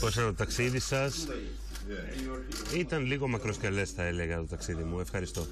Πώς ήταν το ταξίδι σας; Ήταν λίγο μακροσκελές θα έλεγα το ταξίδι μου. Ευχαριστώ.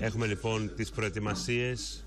Έχουμε λοιπόν τις προετοιμασίες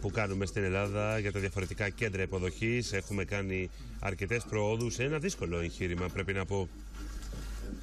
που κάνουμε στην Ελλάδα για τα διαφορετικά κέντρα υποδοχής. Έχουμε κάνει αρκετές προόδους. Ένα δύσκολο εγχείρημα πρέπει να πω.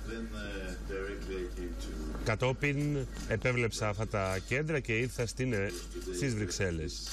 Then uh, directly I came to Κατόπιν επέβλεψα αυτά τα κέντρα και ήρθα στην, ε, στις Βρυξέλλες.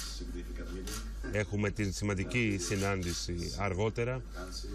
Significant meeting, Έχουμε την σημαντική συνάντηση αργότερα. council.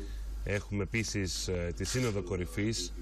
Έχουμε επίσης ε, τη Σύνοδο Κορυφής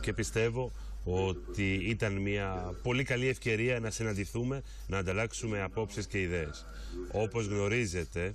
και πιστεύω ότι ήταν μια πολύ καλή ευκαιρία να συναντηθούμε, να ανταλλάξουμε απόψεις και ιδέες. Όπως γνωρίζετε,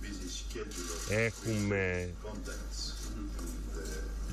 busy schedule of έχουμε contacts.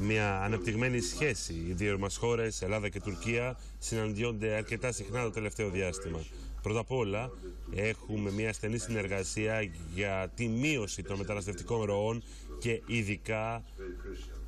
Μια αναπτυγμένη σχέση. Οι δύο μας χώρες, Ελλάδα και Τουρκία, συναντιόνται αρκετά συχνά το τελευταίο διάστημα. Πρώτα απ' όλα, έχουμε μια στενή συνεργασία για τη μείωση των μεταναστευτικών ροών και ειδικά Very crucial.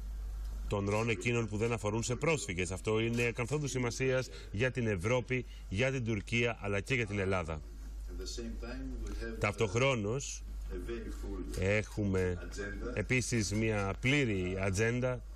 των ροών εκείνων που δεν αφορούν σε πρόσφυγες. Αυτό είναι καθόδου σημασίας για την Ευρώπη, για την Τουρκία αλλά και για την Ελλάδα. At the same time, we have Ταυτοχρόνως a very full έχουμε agenda επίσης μια πλήρη ατζέντα on our bilateral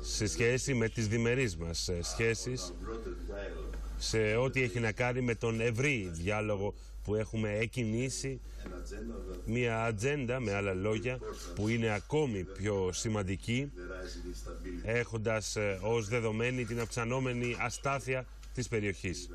σε σχέση με τις διμερείς μας ε, σχέσεις, our broader dialogue. Σε ό,τι έχει να κάνει με τον ευρύ διάλογο που έχουμε εκκινήσει, an agenda that μια ατζέντα με άλλα λόγια που είναι ακόμη πιο σημαντική the rising instability έχοντας ε, ως δεδομένη την αυξανόμενη αστάθεια της περιοχής.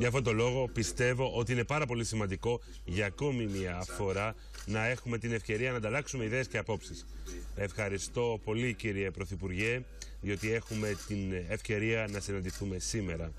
Για αυτόν τον λόγο πιστεύω ότι είναι πάρα πολύ σημαντικό για ακόμη μια φορά να έχουμε την ευκαιρία να ανταλλάξουμε ιδέες και απόψεις. Ευχαριστώ πολύ κύριε Πρωθυπουργέ διότι έχουμε την ευκαιρία να συναντηθούμε σήμερα.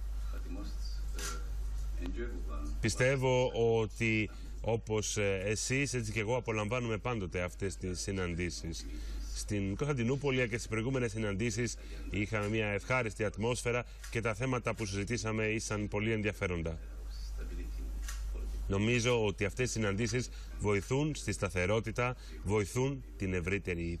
But the most uh, enjoyable one Πιστεύω ότι όπως ε, εσείς έτσι και εγώ απολαμβάνουμε πάντοτε αυτές τις συναντήσεις. Στην Κωνσταντινούπολη και στις προηγούμενες συναντήσεις είχαμε μια ευχάριστη ατμόσφαιρα και τα θέματα που συζητήσαμε ήσαν πολύ ενδιαφέροντα. stability political Νομίζω ότι αυτές οι συναντήσεις βοηθούν στη σταθερότητα, βοηθούν την ευρύτερη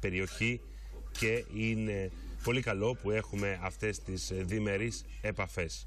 περιοχή και είναι πολύ καλό που έχουμε αυτές τις ε, διμερείς επαφές.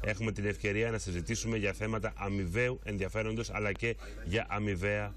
Έχουμε την ευκαιρία να συζητήσουμε για θέματα αμοιβαίου ενδιαφέροντος αλλά και για αμοιβαία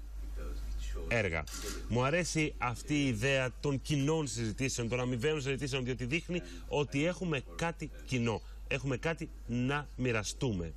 έργα. Μου αρέσει αυτή η ιδέα των κοινών συζητήσεων, των αμοιβαίων συζητήσεων, διότι δείχνει ότι έχουμε κάτι κοινό. Έχουμε κάτι να μοιραστούμε.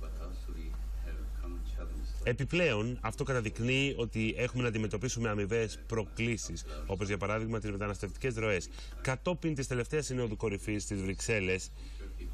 but also we have common challenges Επιπλέον, αυτό καταδεικνύει ότι έχουμε να αντιμετωπίσουμε αμοιβαίες προκλήσεις, όπως για παράδειγμα τις μεταναστευτικές ροές. Κατόπιν της τελευταίας συνόδου κορυφής στις Βρυξέλλες,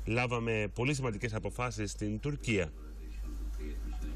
λάβαμε πολύ σημαντικές αποφάσεις στην Τουρκία. readmission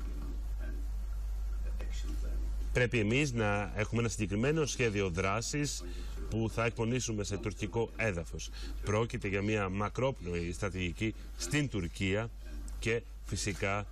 and action plan Πρέπει εμείς να έχουμε ένα συγκεκριμένο σχέδιο δράσης που θα εκπονήσουμε σε τουρκικό έδαφος. Πρόκειται για μια μακρόπνοη στρατηγική στην Τουρκία και φυσικά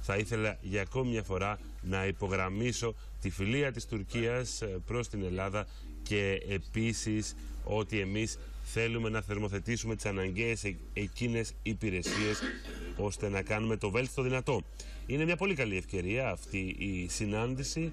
θα ήθελα για ακόμη μια φορά να υπογραμμίσω τη φιλία της Τουρκίας ε, προς την Ελλάδα και επίσης ότι εμείς θέλουμε να θερμοθετήσουμε τις αναγκαίες ε- εκείνες υπηρεσίες ώστε να κάνουμε το βέλτιστο δυνατό. Είναι μια πολύ καλή ευκαιρία αυτή η συνάντηση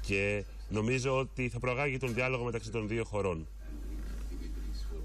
και νομίζω ότι θα προαγάγει τον διάλογο μεταξύ των δύο χωρών.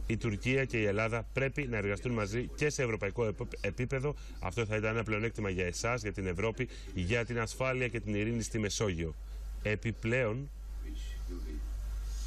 Η Τουρκία και η Ελλάδα πρέπει να εργαστούν μαζί και σε ευρωπαϊκό επ- επίπεδο. Αυτό θα ήταν ένα πλεονέκτημα για εσάς, για την Ευρώπη, για την ασφάλεια και την ειρήνη στη Μεσόγειο. Επιπλέον, which will be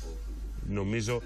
open νομίζω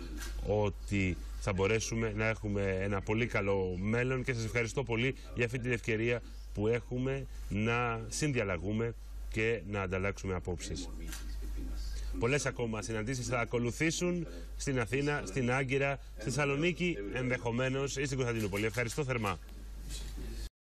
ότι θα μπορέσουμε να έχουμε ένα πολύ καλό μέλλον και σας ευχαριστώ πολύ για αυτή την ευκαιρία που έχουμε να συνδιαλλαγούμε και να ανταλλάξουμε απόψεις. meetings between us Πολλές ακόμα συναντήσεις θα ακολουθήσουν στην Αθήνα, στην Άγκυρα, στη Θεσσαλονίκη, ενδεχομένως ή στην Κωνσταντινούπολη. Ευχαριστώ θερμά.